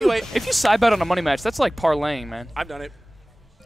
Anyway, If you side bet on a money match, that's like parlaying, man. I've done it.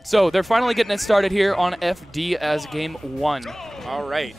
So they're finally getting it started here on FD as game one. All right.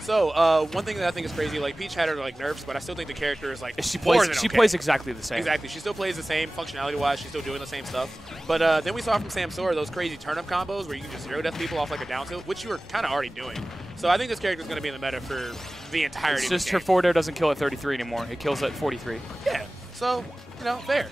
So uh, one thing that I think is crazy, like Peach had her like nerfs, but I still think the character is like She more plays. She okay. plays exactly the same. Exactly. She still plays the same functionality-wise. She's still doing the same stuff. But uh, then we saw from Samsora those crazy turnip combos where you can just zero death people off like a down tilt, which you were kind of already doing. So I think this character is going to be in the meta for the entirety It's of just her forward air doesn't kill at 33 anymore. It kills at 43. Yeah. So, you know, fair.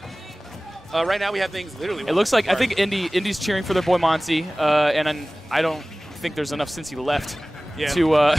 Uh, right now we have things literally. It looks like I think Indy Indy's cheering for their boy Monty, uh, and then I don't think there's enough since he left Yeah. to. Uh,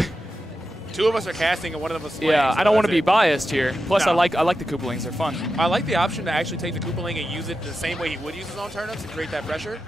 two of us are casting and one of us playing. yeah, so I don't want to be biased here. Plus, I like I like the Koopalings. They're fun. I like the option to actually take the Koopaling and use it the same way he would use his own turnips and create that pressure.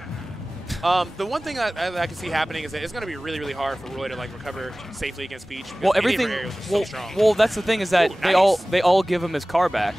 Um, the one thing that I, I can see happening is that it's going to be really, really hard for Roy to like recover safely against Peach. Well, any of her everything. so Well, strong. well, that's the thing is that Ooh, they all they all give him his car back.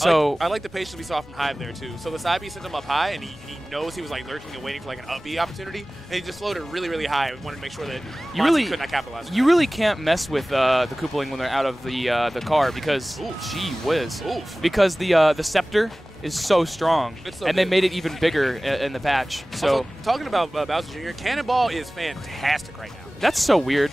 I So like, I like the patience we saw from Hive there too. So the side B sent him up high, and he, he knows he was like lurking and waiting for like an up B opportunity, and he just floated really, really high. and wanted to make sure that you really could not capitalize. you really can't mess with uh, the Koopaling when they're out of the uh, the car because Ooh. gee whiz. Oof. Because the uh, the scepter is so strong, so and they made it even bigger in, in the patch. So Also, talking about uh, Bowser Jr., Cannonball is fantastic right now. that's so weird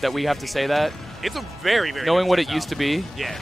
that we have to say that, It's a very, very knowing good what it used to be. Yeah.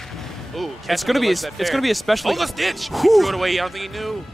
Ooh, It's gonna be a, es- it's gonna be especially. Oh, the stitch! Threw it away. I don't think he knew.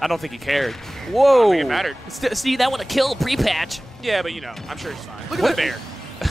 I don't think he cared. Whoa! think it mattered. St- see, that would have killed pre-patch. Yeah, but you know, I'm sure he's fine. Look at What? the bear.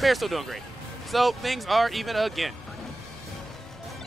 Bear's still doing great. So things are even again.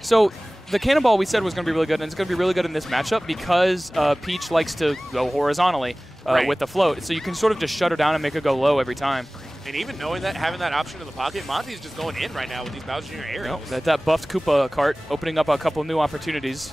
So the cannonball we said was going to be really good, and it's going to be really good in this matchup because uh, Peach likes to go horizontally uh, Right. with the float. So you can sort of just shut her down and make her go low every time. And even knowing that, having that option in the pocket, Monty's just going in right now with these Bowser Jr. Aerials. that, that buffed Koopa cart opening up a couple new opportunities.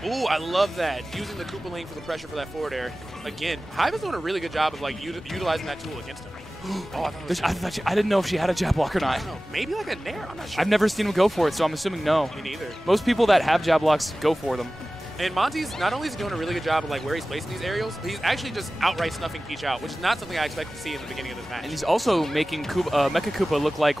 Ooh, I love that. Using the Koopaling for the pressure for that forward air. Again, Hive is doing a really good job of like uti- utilizing that tool against him. oh, I thought it was, There's- I, thought she- I didn't know if she had a jab block or not. I don't know, maybe like a nair. I'm not sure. I've never seen him go for it, so I'm assuming no. Me neither. Most people that have jab blocks go for them. And Monty's not only is he doing a really good job of like where he's placing these aerials, he's actually just outright snuffing Peach out, which is not something I expect to see in the beginning of this match. And he's also making Koopa, uh, Mecha Koopa look like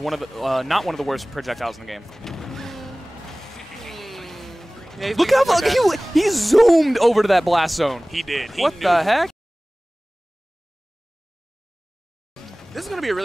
one of the, uh, not one of the worst projectiles in the game. Yeah, Look how like he, he zoomed over to that blast zone. He did. He What the heck?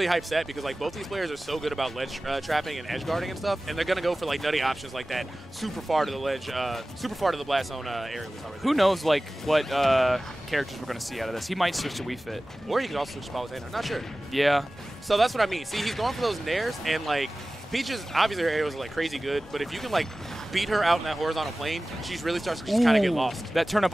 Really hype set because like both these players are so good about ledge uh, trapping and edge guarding and stuff, and they're going to go for like nutty options like that, super far to the ledge, uh, super far to the blast zone uh, area we saw right Who knows, like, what uh, characters we're going to see out of this? He might switch to Wii Fit. Or he could also switch to Palutena. Not sure. Yeah. So that's what I mean. See, he's going for those nairs, and like Peach's obviously her aerials are like crazy good, but if you can like beat her out in that horizontal plane, she's really starts to just kind of get lost. That turnip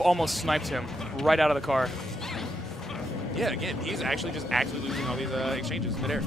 almost sniped him right out of the car. Yeah, again, he's actually just actually losing all these uh, exchanges midair.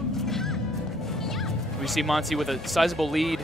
We see Monty with a sizable lead,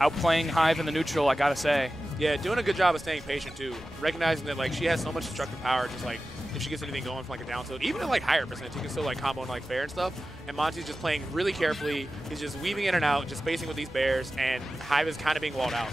outplaying Hive in the neutral, I gotta say. Yeah, doing a good job of staying patient too, recognizing that like she has so much destructive power. Just like if she gets anything going from like a down tilt, even at like higher percentage, you can still like combo and like fair and stuff. And Monty's just playing really carefully. He's just weaving in and out, just spacing with these bears, and Hive is kind of being walled out.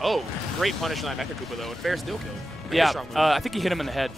Oh, great punish on that Mecha Koopa though, and Fair still killed. Very yeah, uh, I think he hit him in the head.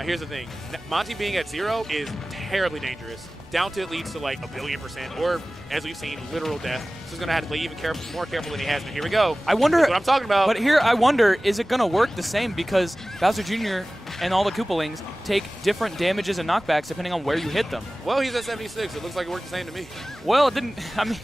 Now here's the thing: Monty being at zero is terribly dangerous. Down tilt leads to like a billion percent, or as we've seen, literal death. So he's gonna have to be even careful, more careful than he has been. Here we go. I wonder. That's what I'm talking about. But here, I wonder, is it gonna work the same? Because Bowser Jr. and all the Koopalings take different damages and knockbacks depending on where you hit them. well, he's at 76. It looks like it worked the same to me. Well, it didn't. I mean,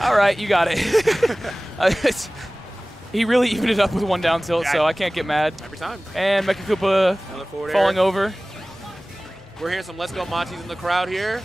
all right, you got it. Uh, He really evened it up with one down tilt, so I can't get mad. Every time. And Mecha Koopa falling air. over. We're hearing some Let's Go Monty's in the crowd here.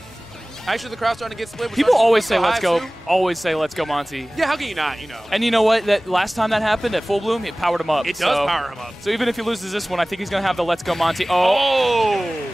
Actually, the crowd's starting to get split. We're People to always say "Let's go." too. Always say "Let's go, Monty." Yeah, how can you not? You know, And you know what? That last time that happened at Full Bloom, it powered him up. it does so, power him up. So even if he loses this one, I think he's gonna have the "Let's go, Monty." Oh, Oh,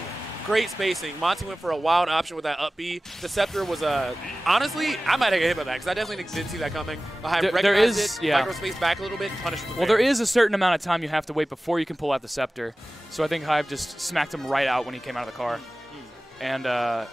great spacing. Monty went for a wild option with that up B. The scepter was uh, honestly, I might have hit by that because I definitely didn't see that coming. I There- there recognized it, yeah. microspace back a little bit, punished the well, there is a certain amount of time you have to wait before you can pull out the scepter. So I think Hive just smacked him right out when he came out of the car, and uh,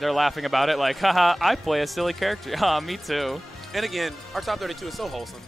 they're laughing about it like, "Haha, I play a silly character." Ah, me too. And again, our top 32 is so wholesome.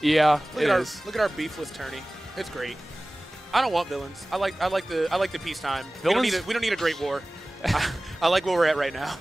Yeah, Look it at is. our look at our beefless tourney. It's great. I don't want villains. I like I like the I like the peacetime. We don't Villains- need a, we don't need a great war. I, I like where we're at right now.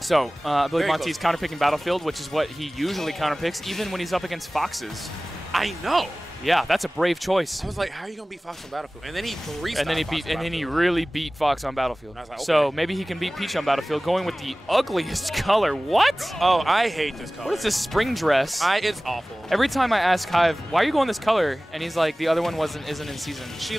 So uh, I believe Very Monty's counterpicking Battlefield, which is what he usually counterpicks, even when he's up against Foxes. I know. Yeah, that's a brave choice. I was like, how are you gonna beat Fox on Battlefield? And then he three. And then he beat, and then he really beat Fox on Battlefield. And I was like, So maybe he can beat Peach on Battlefield, going with the ugliest color. What? Oh, I hate this color. What is this spring dress? I, it's awful. Every time I ask Hive, why are you going this color? And he's like, the other one wasn't isn't in season. She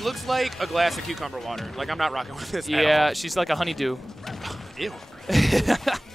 looks like a glass of cucumber water. Like I'm not rocking with this. Yeah, she's like a honeydew. Ew.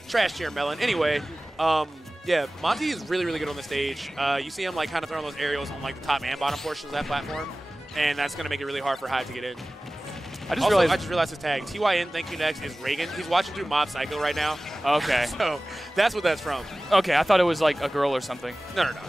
Trash tier melon. Anyway, um, yeah, Monty is really, really good on the stage. Uh, you see him like kind of throwing those aerials on like the top and bottom portions of that platform, and that's gonna make it really hard for Hive to get in. I just also, realized. I just realized his tag. TYN, thank you next is Reigen. He's watching through Mob Psycho right now, okay, so that's what that's from. okay, I thought it was like a girl or something. No, no, no.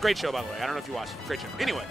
Great show, by the way. I don't know if you watched. it. Great show. Anyway,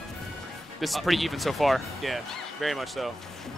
This is pretty even so far. yeah, very much so.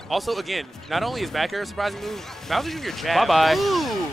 Also, again, not only is back air a surprising move, Bowser Jr. jab. Bye-bye.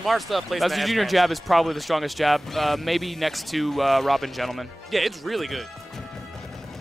Smart stuff. Placed in Bowser Jr. Jab is probably the strongest jab, uh, maybe next to uh, Robin Gentleman. Yeah, it's really good.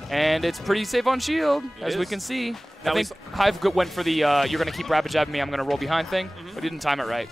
And it's pretty safe on shield, It as we can see. Now I think Hive went for the uh, you're going to keep rapid jabbing me, I'm going to roll behind thing, Mm-hmm. but he didn't time it right.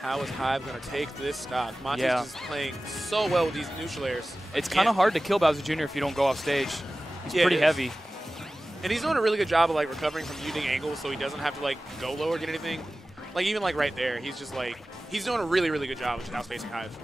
How is Hive going to take this stock? Monty's Yeah. just playing so well with these neutral airs. It's kind of hard to kill Bowser Jr. if you don't go off stage. He's Yeah, pretty heavy. And he's doing a really good job of like recovering from using angles so he doesn't have to like go low or get anything. Like even like right there, he's just like he's doing a really, really good job of just outspacing Hive.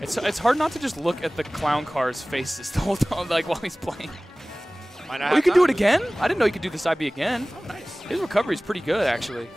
It's, it's hard not to just look at the clown car's faces the whole time, like while he's playing. Oh, you can do it again? I didn't know you could do the side B again. His recovery is pretty good, actually,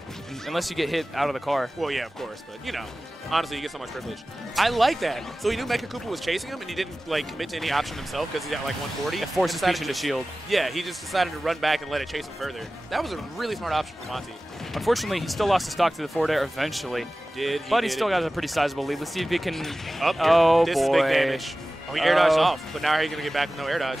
unless you get hit out of the car. Well, yeah, of course, but you know, honestly, you get so much privilege. I like that. So he knew Mecha Koopa was chasing him, and he didn't like commit to any option himself because he's at like 140. It forces and decided Peach into just- shield. Yeah, he just decided to run back and let it chase him further. That was a really smart option for Monty. Unfortunately, he still lost the stock to the forward air eventually, Did he but he still it. got a pretty sizable lead. Let's see if he can. Up. Oh, this boy. is big damage. Oh, he air dodged Oh. off, but now he's gonna get back with no air dodge.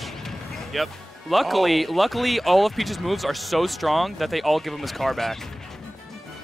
Yep. Luckily, Oh. luckily, all of Peach's moves are so strong that they all give him his car back.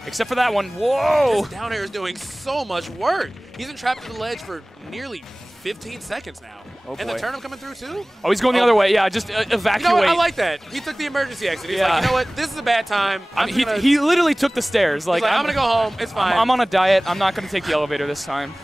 Except for that one. Whoa! This down air is doing so much work. He's been trapped to the ledge for nearly 15 seconds now. Oh, and the boy. turnip coming through too. Oh, he's going the Oh. other way. Yeah, just uh, You evacuate. know what? I like that. He took the emergency exit. He's Yeah. like, you know what? This is a bad time. I I'm, mean, he, gonna, he literally took the stairs. he's Like, like, I'm, gonna go home. It's fine. I'm, I'm on a diet. I'm not gonna take the elevator this time.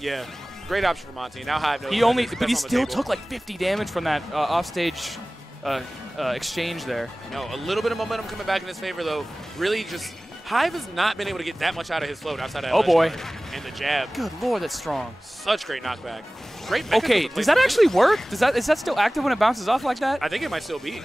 yeah. Great option for Monty. Now Hive knows He only, but he still took like 50 damage from that uh, offstage uh, uh, exchange there. No, a little bit of momentum coming back in his favor though. Really, just Hive has not been able to get that much out of his float outside of that Oh, boy. And the jab, Good lord, that's strong. such great knockback. Great. Okay, does that actually work? Does that is that still active when it bounces off like that? I think it might still be.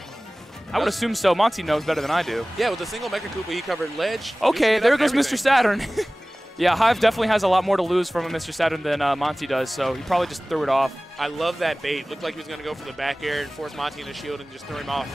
I would assume so. Monty knows better than I do. Yeah, with the single Mecha Koopa, he covered ledge. Okay, there goes Mr. Saturn. yeah, Hive definitely has a lot more to lose from a Mr. Saturn than uh, Monty does, so he probably just threw it off. I love that bait. Looked like he was going to go for the back air and force Monty in the shield and just throw him off.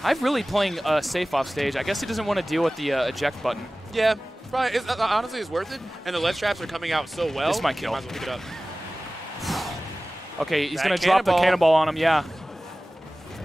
Hive really playing uh, safe off stage. I guess he doesn't want to deal with the uh, eject button. Yeah, probably. It's, uh, honestly, it's worth it. And the ledge traps are coming out so well. This might kill. Might as well pick it up. Okay, he's going to drop the cannonball on him, yeah.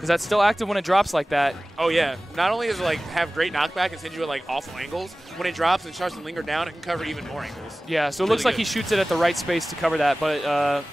Because that's still active when it drops like that. Oh yeah. Not only does it like have great knockback and send you at like awful angles, when it drops and starts to linger down, it can cover even more angles. Yeah, so it looks like good. he shoots it at the right space to cover that, but uh,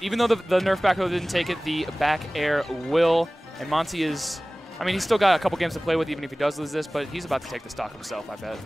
even though the, the Nerf back row didn't take it, the back air will. And Monty is, I mean, he's still got a couple games to play with, even if he does lose this, but he's about to take the stock himself, I bet.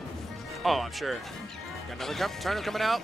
Oh, I'm sure. Got another turner coming out.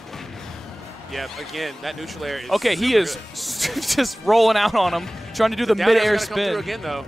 Yeah, again, that neutral air is. Okay, he is just rolling out on him, trying to do the, Down air's mid-air gotta come through spin. again though.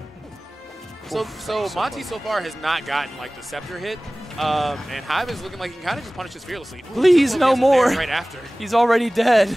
So, so Monty so far has not gotten like the scepter hit, um, and Hive is looking like he can kind of just punish this fearlessly. Ooh, Please, no more. Right after. He's already dead.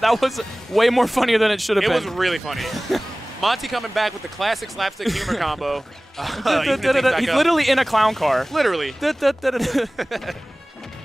that was way more funnier than it should have been. It was really funny. Monty coming back with the classic slapstick humor combo. Uh, even to take back He's up. literally in a clown car. literally.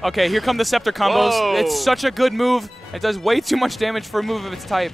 Okay, here come the scepter combos. Whoa. It's such a good move. It does way too much damage for a move of its type.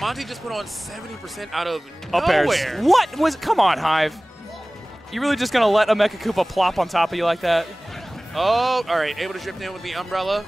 Monty just put on 70% out of Up airs. nowhere. What was? Come on, Hive. You really just gonna let a Mecha Koopa plop on top of you like that? Oh, all right. Able to drift in with the umbrella.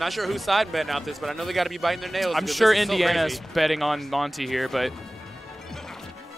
Not sure who's side betting out this, but I know they got to be biting their nails. I'm sure is so betting on Monty here, but.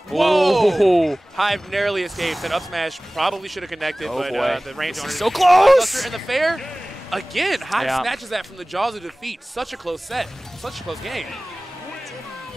Whoa! Whoa. Hive narrowly escaped. That up smash probably should have connected, Oh, but. Uh, the range is so close! In the fair. Again, Hive Yeah. snatches that from the jaws of defeat. Such a close set. Such a close game.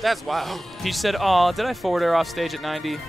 That's wild. He said, "Oh, did I forward her off stage at 90?"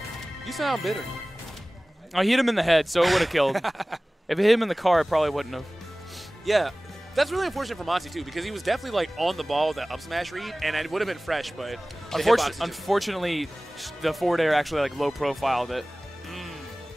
You sound bitter. Oh, he hit him in the head, so it would have killed. if it hit him in the car, it probably wouldn't have. Yeah. That's really unfortunate for Monty too, because he was definitely like on the ball with that up smash read, and it would have been fresh, but Unfortunately, is unfortunately, sh- the forward air actually like low profiled it.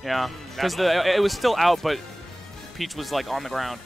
Yeah, because that- the it was still out, but Peach was like on the ground.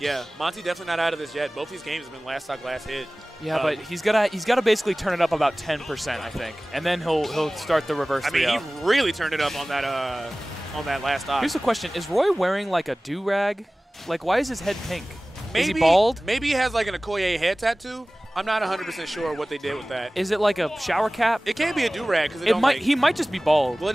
yeah, Monty definitely not out of this yet. Both these games have been last stock, last hit. Yeah, Um, but he's gotta he's gotta basically turn it up about 10%, I think, and then he'll he'll start the reverse. I mean, 3-0. he really turned it up on that uh on that last stock. Here's the question: Is Roy wearing like a do rag? Like, why is his head pink? Maybe, is he bald? Maybe he has like an Okoye head tattoo. I'm not 100% sure what they did with that. Is it like a shower cap? It can't be a do rag because it, might like, he might just be bald. well, it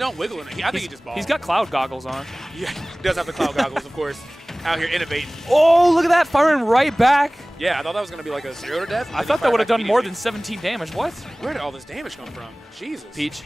don't wiggle in it. I think He's, he just bald. he's got cloud goggles on. yeah, he does have the cloud goggles, of course. Out here innovating. Oh, look at that firing right back. Yeah, I thought that was gonna be like a zero to death. I thought that would have done more than 17 damage. What? Where did all this damage come from? Jesus. Peach.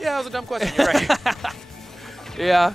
Yeah, that was a dumb question. You're right. Yeah.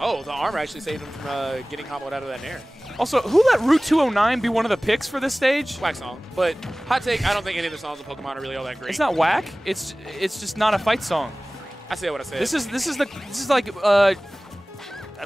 oh, the armor actually saved him from uh, getting comboed out of that nair. Also, who let Route 209 be one of the picks for this stage? Whack song. But hot take, I don't think any of the songs of Pokemon are really all that great. It's not whack. It's it's just not a fight song. I say what I said. This is this is the this is like uh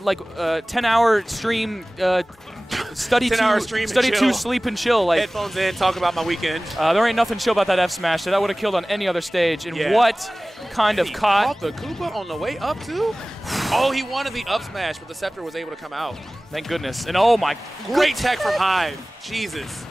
like uh 10 hour stream uh study 10 to hour stream and study chill. to sleep and chill like headphones in, talk about my weekend. uh, there ain't nothing chill about that F smash. So that would have killed on any other stage. And Yeah. what kind of he caught? the Koopa on the way up too. Oh, he wanted the up smash, but the scepter was able to come out. Thank goodness. And oh my Great tech from Hive. Jesus.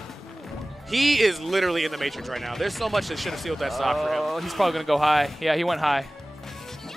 He is literally in the Matrix right now. There's so much that should have sealed that stock for him. Oh, he's probably gonna go high. Yeah, he went high.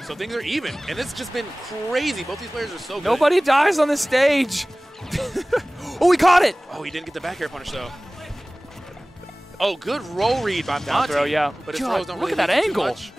So things are even, and it's just been crazy. Both these players are so good. Nobody dies on this stage. Oh, he caught it. Oh, he didn't get the back air punish though. Oh, good roll read by Down Monty. throw, yeah. But his God, throws don't look really at that lead to too angle. much.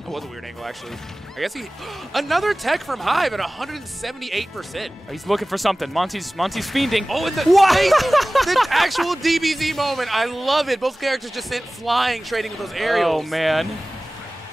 That was a weird angle, actually. I guess he another tech from Hive at 178 percent. Oh, he's looking for something. Monty's Monty's fiending. Oh, and the, What? the actual DBZ moment. I love it. Both characters just sent flying, trading with those aerials. Oh man.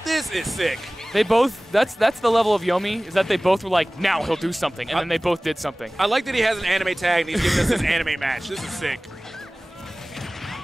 This is sick. They both that's that's the level of Yomi, is that they both were like, now he'll do something, and then they both did something. I like that he has an anime tag and he's giving us his anime match. This is sick.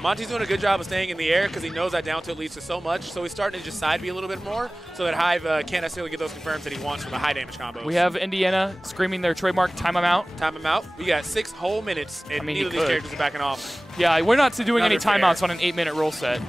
Monty's doing a good job of staying in the air because he knows that down tilt leads to so much. So he's starting to just side B a little bit more so that Hive uh, can't necessarily get those confirms that he wants for the high damage combos. We have Indiana screaming their trademark time him out. time him out. We got six whole minutes and I mean, neither of these could. characters are backing off. Yeah, we're not doing any Another fair. timeouts on an eight minute roll set.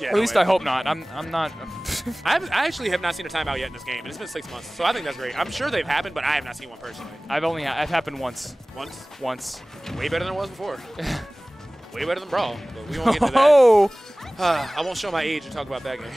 Yeah, At no least way. I hope not. I'm I'm not I, I actually have not seen a timeout yet in this game, and it's been six months, so I think that's great. I'm sure they've happened, but I have not seen one personally. I've only I've happened once. Once, Once. way better than it was before. way better than Brawl, but we won't get into that. Oh I won't show my age and talk about that game.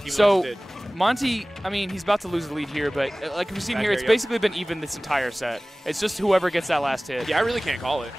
Even So though I just did. Monty, I mean, he's about to lose the lead here, but uh, like we've seen Back here, it's basically been even this entire set. It's just whoever gets that last hit. Yeah, I really can't call it.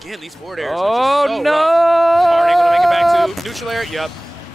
Again, these forward airs Oh so no! rough. Hard angle to make it back to. Neutral air, yep.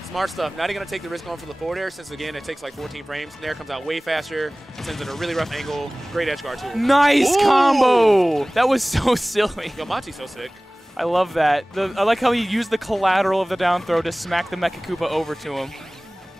Smart stuff. Not even going to take the risk going for the forward air since, again, it takes like 14 frames. Nair comes out way faster, sends it a really rough angle. Great edge guard tool. Nice Ooh. combo! That was so silly. Yo, Monty's so sick. I love that. The, I like how he used the collateral of the down throw to smack the Mecha Koopa over to him.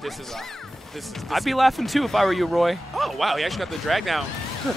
This is, uh, this is, this I'd be laughing too if I were you, Roy. Oh, wow, he actually got the drag down.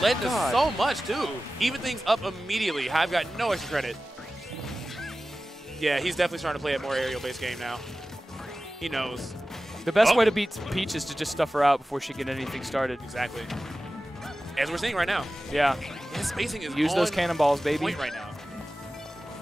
Led to so much, too. Even things up immediately. I've got no extra credit. Yeah, he's definitely starting to play a more aerial-based game now. He knows. The best Oh. way to beat Peach is to just stuff her out before she get anything started. Exactly. As we're seeing right now. Yeah, His spacing is use those cannonballs, baby. point right now.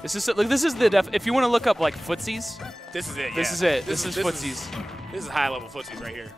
This is like this is the def. If you want to look up like footsies, This is it. this yeah. is it. This, is footsies. Is, this is high-level footsies right here.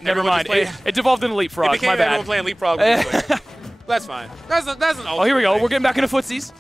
Never mind. It, it devolved into leapfrog. It became My everyone bad. playing leapfrog. that's fine. That's a, that's an. Oh, here we go. ultimate We're getting back into footsies.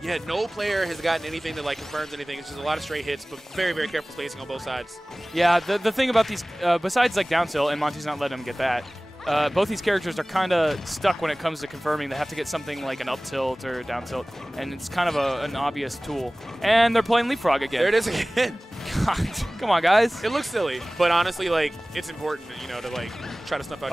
Yeah, no player has gotten anything that like confirms anything. It's just a lot of straight hits, but very, very careful spacing on both sides. Yeah, the, the thing about these, uh, besides like down tilt, and Monty's not letting him get that, uh, both these characters are kind of stuck when it comes to confirming. They have to get something like an up tilt or down tilt, and it's kind of a, an obvious tool. And they're playing leapfrog again. There it is again. God, come on, guys. It looks silly, but honestly, like it's important, you know, to like try to snuff out.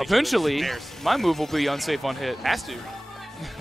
Eventually, my move will be unsafe on hit. has to.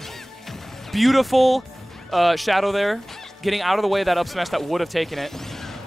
Beautiful uh, shadow there, getting out of the way of that up smash that would have taken it.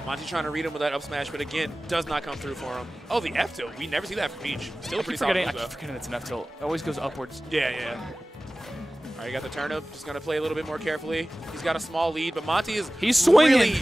Monty trying to read him with that up smash, but again, does not come through for him. Oh, the F tilt. We never see that from Peach. Still I pretty solid I keep forgetting it's an F tilt. It always goes upwards. Yeah, yeah. All right, you got the turnip. Just gonna play a little bit more carefully. He's got a small lead, but Monty is He's swinging. really,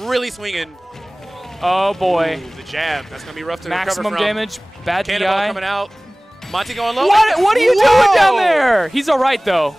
really swinging. Oh boy. Ooh, the jab. That's gonna be rough to Maximum recover from. Maximum damage, bad Cannonball DI. coming out. Monty going low. What, what are you Whoa! doing down there? He's all right, though.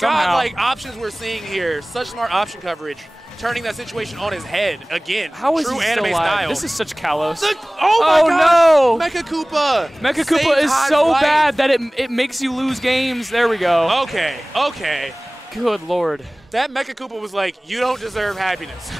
God, like options we're seeing here. Such smart option coverage. Turning that situation on his head again. How is True he anime style. This is such Kalos. Look, oh my Oh, god! no. Mecha Koopa! Mecha Koopa is so life. bad that it, it makes you lose games. There we go. Okay, okay. Good lord. That Mecha Koopa was like, you don't deserve happiness.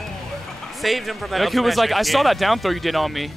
Saved him from that. Mecha was like, I saw that down throw you did on me.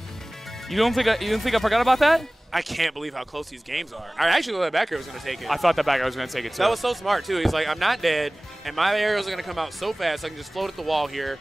You don't think I, you don't think I forgot about that? I can't believe how close these games are. I actually thought that back air was going to take it. I thought that back was going to take it too. that was so smart, too. He's like, I'm not dead, and my arrows are going to come out so fast I can just float at the wall here.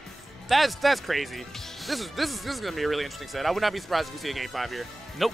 That's that's crazy. This is this is this is going to be a really interesting set. I would not be surprised if we see a game five here. nope.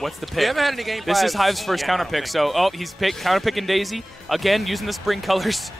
What's the pick? We haven't had any game This fives is Hive's first yet, I counter pick. So, oh, he's pick, counter picking Daisy again, using the spring colors.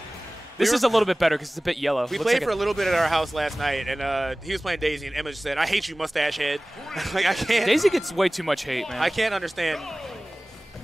This We is a little bit better because it's a bit yellow. We Looks played like for a- little bit at our house last night, and uh, he was playing Daisy, and Emma just said, "I hate you, mustache head." like I can't, Daisy gets way too much hate, man. I can't understand.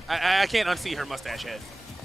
I- I, I can't unsee her mustache head.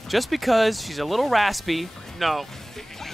Just because she's a little raspy. No.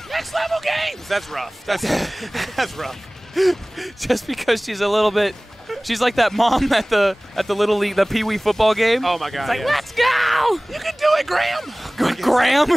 Next level games. That's rough. That's that's rough. Just because she's a little bit. She's like that mom at the at the little league, the pee wee football game. Oh my god. It's like, yes. let's go, You can do it, Graham. Good Graham.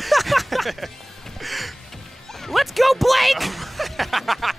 Let's go, Blake.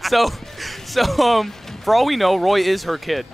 so, so um, for all we know, Roy is her kid.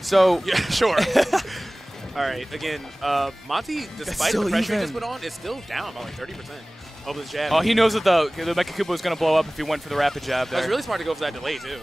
So Yeah, sure. All right. Again, uh, Monty, despite the pressure he just put on, is still down by like 30 percent. Over this jab. Oh, he knows that the the Mecha Koopa was going to blow up if he went for the rapid jab That was really smart to go for that delay too.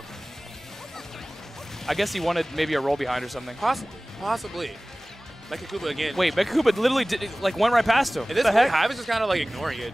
I guess he wanted maybe a roll behind or something. Possibly. Possibly. Mecha Koopa again. Wait, Mecha Koopa literally did, like went right past him. At this What the point, heck? Hive is just kind of like ignoring it.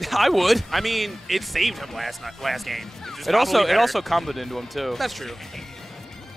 I would. I mean, it saved him last night, last game. It also probably it also comboed into him too. That's true.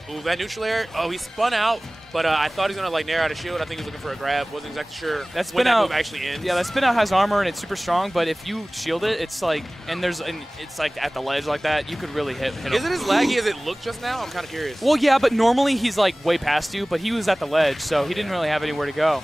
Ooh, that neutral air. Oh, he spun out, but uh, I thought he was gonna like narrow out a shield. I think he was looking for a grab. Wasn't exactly sure That when spin that out- move actually ends. Yeah, that spin out has armor and it's super strong, but if you shield it, it's like and there's and it's like at the ledge like that, you could really hit hit Is him. it as laggy as it looked just now? I'm kind of curious. Well, yeah, but normally he's like way past you, but he was at the ledge, so he didn't really have anywhere to go.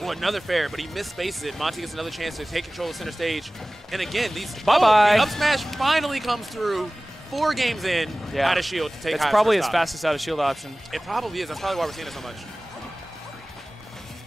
Oh, another fair, but he misspaces it. Monty gets another chance to take control of center stage. And again, these Bye-bye. Oh, the up smash finally comes through. Four games in, Yeah. out of shield to take. It's probably his fastest out of shield option. It probably is. That's probably why we're seeing it so much.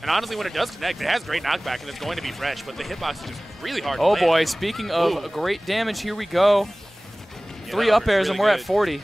And honestly, when it does connect, it has great knockback and it's going to be fresh, but the hitbox is just really hard Oh boy, speaking of Ooh. great damage, here we go. Yeah, Three up airs really and we're at 40.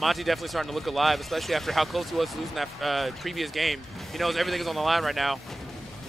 Monty definitely starting to look alive, especially after how close he was to losing that uh, previous game. He knows everything is on the line right now.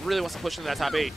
Really wants to push into that top eight.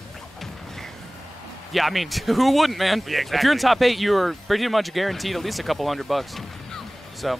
Yeah, I mean, who wouldn't, man? Yeah, If you're in top eight, you're pretty much guaranteed at least a couple hundred bucks. So,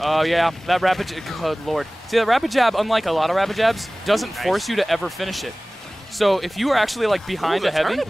oh yeah, that rapid. j- Good lord. See, that rapid jab, unlike a lot of rapid jabs, doesn't Ooh, nice. force you to ever finish it. So if you are actually like behind Ooh, a the heavy.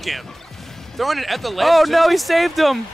Throwing it at the ledge. Oh no, he saved him.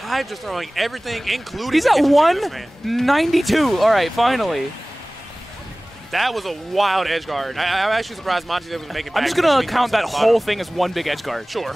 Hive just throwing everything, including. He's at kitchen fingers, man. 192. All right, finally. That was a wild edge guard. I, I'm actually surprised Monty was able to make it back. I'm just gonna count that coming from the whole thing as one big edge guard, Sure.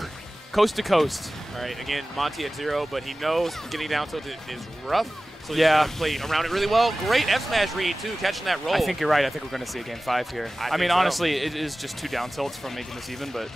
coast to coast. All right, again, Monty at zero, but he knows getting down tilt is is rough. So he's Yeah. gonna play around it really well. Great F smash read too, catching that roll. I think you're right. I think we're gonna see a game five here. I I, mean, so. honestly, it is just two down tilts from making this even, but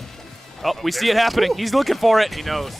oh, we oh, see it happening. He's looking for it. he knows.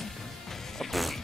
Oh,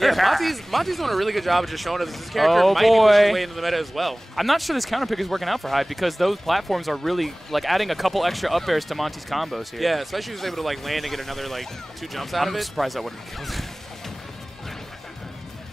Yeah, Monty's, Monty's doing a really good job of just showing us his character Oh, might be boy. pushing way into the meta as well. I'm not sure this counter pick is working out for Hive because those platforms are really like adding a couple extra up airs to Monty's combos here. Yeah, especially if he was able to like land and get another like two jumps out I'm of it. I'm surprised that wouldn't kill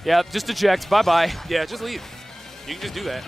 yeah, just eject. Bye bye. Yeah, just leave. You can just do that.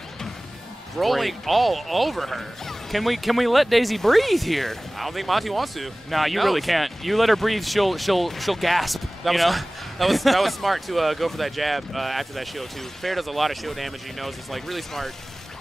Rolling all over her. Can we can we let Daisy breathe here? I don't think Monty wants to. Nah, you No. really can't. You let her breathe, she'll she'll she'll gasp. That you was know. that was that was smart to uh, go for that jab uh, after that shield too. Fair does a lot of shield damage. He knows it's like really smart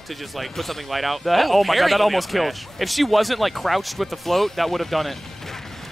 to just like put something light out. That- oh, my god, that almost killed. If she wasn't like crouched with the float, that would have done it.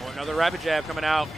Oh, another rapid jab coming out.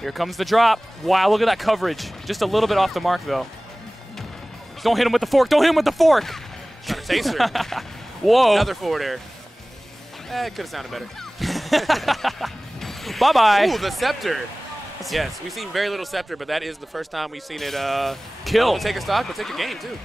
Here comes the drop. Wow, look at that coverage. Just a little bit off the mark though. Just Don't hit him with the fork. Don't hit him with the fork. Trying to taste her. Whoa. another forward air. Eh, it could have sounded better. Bye bye. Ooh, the scepter. Yes, we've seen very little scepter, but that is the first time we've seen it. Uh, Kill. only take a stock, but take a game too.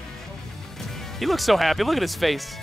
He looks so happy. Look at his face.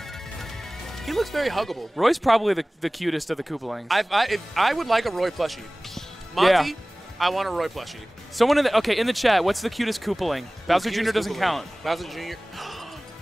He looks very huggable. Roy's probably the, the cutest of the Koopalings. I, I, I would like a Roy plushie. Monty, Yeah. I want a Roy plushie. Someone in the okay in the chat. What's the cutest Koopaling? Bowser Jr. Doesn't Koopaling. count. Bowser Jr.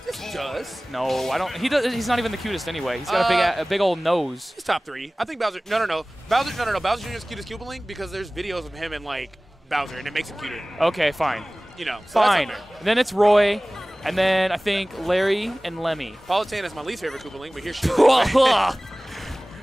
Yes, he does. No, I don't. He does. He's not even the cutest anyway. He's got a big Uh, a, big old nose. He's top three. I think Bowser. No, no, no. Bowser. No, no, no. Bowser Jr. is cute as Koopa because there's videos of him and like Bowser, and it makes him cuter. Okay, fine, You know. So fine. Then it's Roy, and then I think Larry and Lemmy. Palutena is my least favorite Koopa but here she is.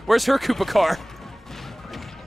Where's her Koopa car?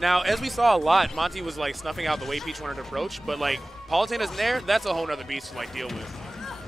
now, as we saw a lot, Monty was like snuffing out the way Peach wanted to approach, but like Palutena's in there, that's a whole other beast to like deal with.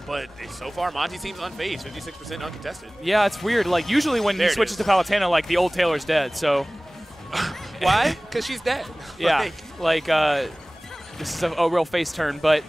But so far, Monty seems unfazed, 56% uncontested. Yeah, it's weird. Like usually when There he switches is. to Palutena, like the old Taylor's dead. So Why? Because she's dead. yeah, Like, like uh, this is a, a real face turn, but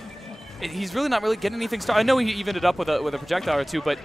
it, he's really not really getting anything started. I know he evened it up with a with a projectile or two, but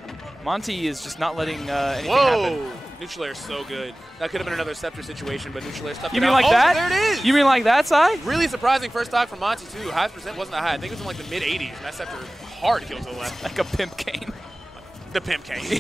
Monty is just not letting uh, anything happen. whoa. Neutral Air's so good. That could have been another Scepter situation, but Neutral Air stuffed You mean out. like oh, that? There it is. You mean like that side? Really surprising first stock from Monty, too. Highest percent wasn't that high. I think it was in like the mid 80s, and that Scepter hard kill to the left. Like a pimp cane. The Pimp King.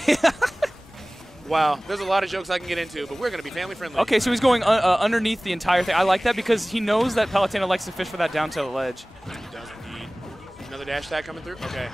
wow, there's a lot of jokes I can get into, but we're going to be family friendly. Okay, so he's going uh, uh, underneath the entire thing. I like that because he knows that Palutena likes to fish for that down tilt ledge. Does indeed. Another dash attack coming through. Okay.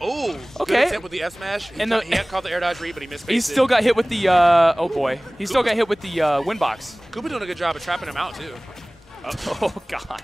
Oh, good Okay. attempt with the F smash. He, And the- he had called the air dodge read, but he missed. He's still got hit with the, uh, oh boy. He still got hit with the uh, windbox. Koopa doing a good job of trapping him out too. Oh, God.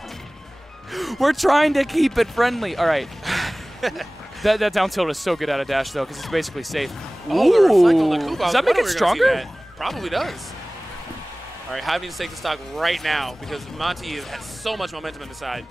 We're trying to keep it friendly. All right. that, that down tilt is so good out of dash, though, because it's basically safe. Oh, the reflect on the Ooh. Koopa. I was Does that make it we were gonna see stronger? Probably does. All right, Hive needs to take the stock right now because Monty has so much momentum in the side.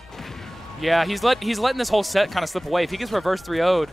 Yeah, he's let he's letting this whole set kind of slip away. If he gets reverse 3 0'd,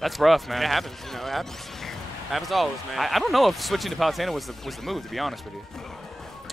that's rough, man. It happens, you know, it happens. It happens to all of us, man. I, I don't know if switching to Palutena was the, was the move, to be honest with you.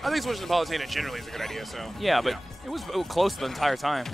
I think switching to Palutena generally is a good idea, so. Yeah, you but know. It was close the entire time.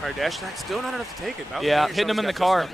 All right, dash attack still not enough to take it. Bowser Yeah, hitting him in the car.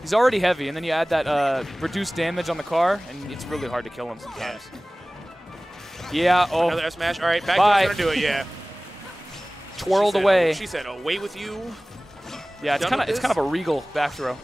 He's already heavy, and then you add that uh, reduced damage on the car, and it's really hard to kill him sometimes. Yeah, oh, Another F smash. All right, back Bye. gonna do it. Yeah. twirled said, away. She said, "Away with you." yeah, it's kind of it's kind of a regal back throw.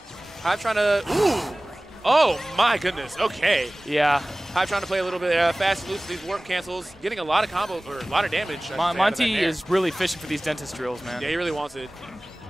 I'm trying to. Ooh. Oh my goodness. Okay. Yeah, Hive trying to play a little bit uh, fast and loose with these warp cancels, getting a lot of combos or a lot of damage. Mon- Monty is really fishing for these dentist drills, man. Yeah, he really wants it.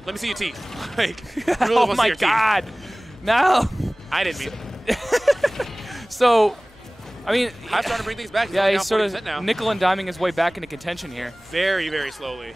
Let me see your teeth. like, really oh wants to see my your teeth. God, no. I didn't mean. So, I mean, Hive's trying to bring things back. He's yeah, he's sort of now. nickel and diming his way back into contention here. very, very slowly.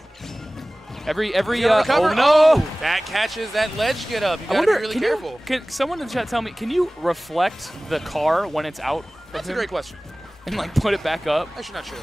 Every every uh, recover. oh no. Oh, that catches that ledge get up. You gotta wonder, be really careful. You, can someone in the chat tell me? Can you reflect the car when it's out? That's a great question. And like put it back up. Actually, not sure.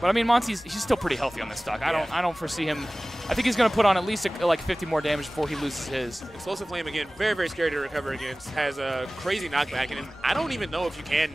But I mean, Monty's he's still pretty healthy on this stock. I don't I don't foresee him. I think he's gonna put on at least a, like 50 more damage before he loses his. Explosive Flame again, very, very scary to recover against. Has a crazy knockback, and I don't even know if you can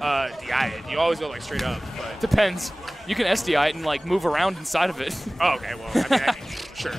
uh, DI it. You always go like straight up. But Depends. You can SDI it and like move around inside of it. oh, okay, well, I mean, I, sure.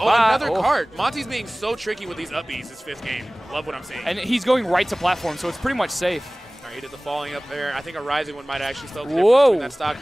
Oh, Wow. another Oh. card. Monty's being so tricky with these up Bs. His fifth game. Love what I'm seeing. and he's going right to platform, so it's pretty much safe. All right, he did the falling up there. I think a rising one might actually still Whoa. that stock.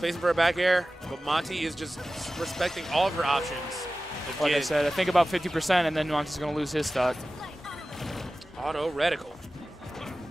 Spacing for a back air, but Monty is just respecting all of her options. Like I said, I think about 50%, and then Monty's gonna lose his stock. auto reticle.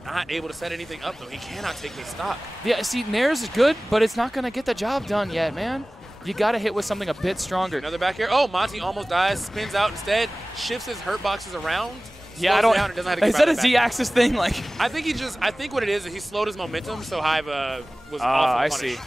Not able to set anything up though. He cannot take this stock. Yeah, see, Nair's is good, but it's not gonna get the job done yet, man. You gotta hit with something a bit stronger. Another back air. Oh, Monty almost dies. Spins out instead. Shifts his hurt boxes around. Yeah, I don't. Down and doesn't have to Is that a. Z-axis thing? Like, I think he just. I think what it is is he slowed his momentum, so Hive uh, was Ah, off. I punish. see.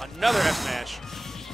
Another F smash.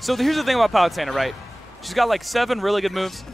so here's the thing about Palutena, right? She's got like seven really good moves,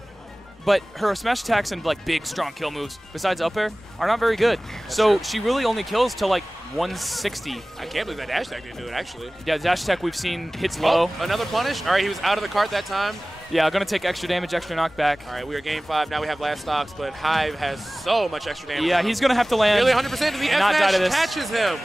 but her smash attacks and like big, strong kill moves, besides up air, are not very good. so true. she really only kills till like 160. I can't believe that dash attack didn't do it actually. Yeah, dash attack we've seen hits oh, low. Oh, another punish. All right, he was out of the cart that time. Yeah, gonna take extra damage, extra knockback. All right, we are game five. Now we have last stocks, but Hive has so much extra damage. Yeah, he's gonna have to land. nearly 100% of the F to smash catches him.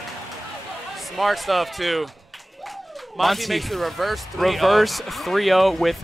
Smart stuff too. Monty, Monty. makes the reverse three. Reverse 3-0 with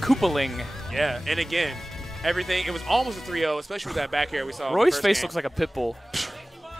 Koopaling. Yeah, and again, everything. It was almost a 3-0, especially with that back air we saw. Roy's face game. looks like a pit bull.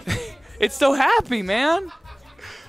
it's so happy, man.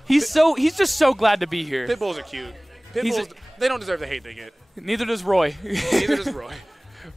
He's so he's just so glad to be here. Pit bulls are cute. Pit He's a- bulls, they don't deserve the hate they get. Neither does Roy. Neither does Roy.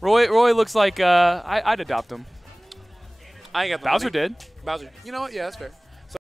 Roy Roy looks like uh, I, I'd adopt him. I ain't got the Bowser money. did. Bowser. You know what? Yeah, that's fair.